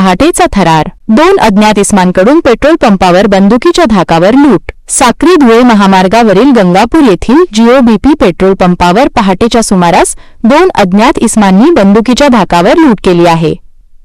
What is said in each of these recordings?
पहाटेचा थरार. दोन अज्ञात इस्मांकडून पेट्रोल पंपावर बंदुकीच्या धाकावर लूट. साक्री धुळे महामार्गावरील गंगापूर येथील जीओबीपी पेट्रोल पंपावर पहाटेच्या सुमारास दोन अज्ञात इस्मांनी बंदुकीच्या धाकावर लूट केली आहे.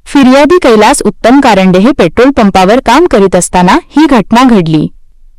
फिर्यादी कैलास उत्तम कारंडे हे पेट्रोल पंपावर काम करीत असताना ही घटना घडली.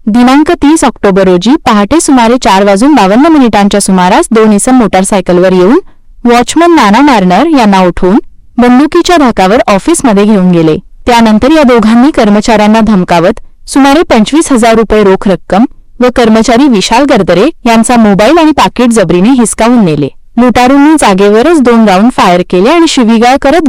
दिनांक तीस ऑक्टोबर रोजी पहाटे सुमारे चार वाजून बावन्न मिनिटांच्या सुमारास दोन इसम मोटारसायकलवर येऊन वॉचमन नाना नारनर यांना उठवून बंदुकीच्या धाकावर ऑफिसमध्ये घेऊन गेले. त्यानंतर या दोघांनी कर्मचाऱ्यांना धमकावत सुमारे पंचवीस हजार रुपये रोख रक्कम व कर्मचारी विशाल गरदरे यांचा मोबाईल आणि पाकिट जबरीने हिसकावून नेले. लुटारूंनी जागेवरच दोन राऊंड फायर केले आणि शिवीगाळ करत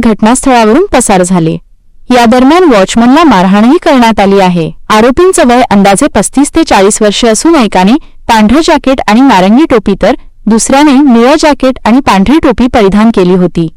घटनास्थळावरून पसार झाले. या दरम्यान वॉचमनला मारहाणही करण्यात आली आहे. आरोपींचं वय अंदाजे पस्तीस ते चाळीस वर्ष असून एकाने पांढरं जॅकेट आणि नारंगी टोपी तर दुसऱ्याने निळं जॅकेट आणि पांढरी टोपी परिधान केली होती.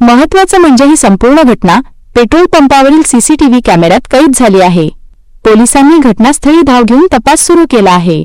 महत्वाचं म्हणजे ही संपूर्ण घटना पेट्रोल पंपावरील सीसीटीव्ही कॅमेऱ्यात कैद झाली आहे. पोलिसांनी घटनास्थळी धाव घेऊन तपास सुरू केला आहे.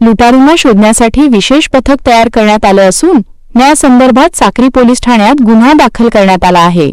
लुटारूंना शोधण्यासाठी विशेष पथक तयार करण्यात आलं असून न्यायासंदर्भात साक्री पोलीस ठाण्यात गुन्हा दाखल करण्यात आला आहे.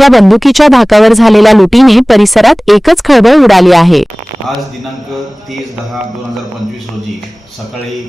या बंदुकीच्या धाकावर झालेल्या लुटीने परिसरात एकच खळबळ उडाली आहे. आज दिनांक तीस दहा दोन हजार पंचवीस रोजी सकाळी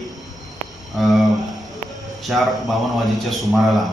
चार बावन्न वाजेच्या सुमाराला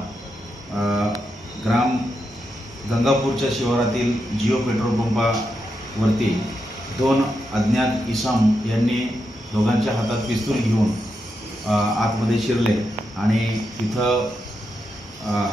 ग्राम गंगापूरच्या शिवारातील जिओ पेट्रोल पंपावरती दोन अज्ञात इसम यांनी दोघांच्या हातात पिस्तूल घेऊन आतमध्ये शिरले आणि तिथं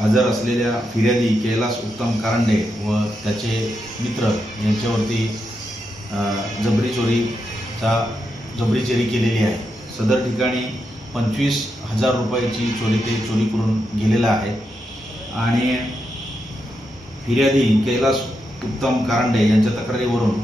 हजर असलेल्या फिर्यादी कैलास उत्तम कारंडे व त्याचे मित्र यांच्यावरती जबरी चोरीचा जबरी चोरी केलेली आहे. सदर ठिकाणी पंचवीस हजार रुपयाची चोरी ते चोरी करून गेलेला आहे. आणि फिर्यादी कैलास उत्तम कारंडे यांच्या तक्रारीवरून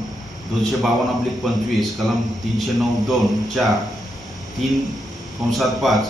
दोनशे बावन्न अब्लिक पंचवीस कलम तीनशे नऊ दोन चार तीन कंसात पाच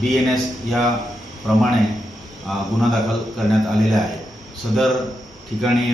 बी एन एस या प्रमाणे गुन्हा दाखल करण्यात आलेला आहे. सदर ठिकाणी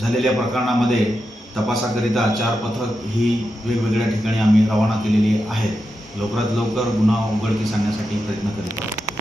झालेल्या प्रकरणामध्ये तपासाकरिता चार पथक ही वेगवेगळ्या ठिकाणी आम्ही रवाना केलेली आहेत. लवकरात लवकर गुन्हा उघडकीस आणण्यासाठी प्रयत्न करीत आहोत.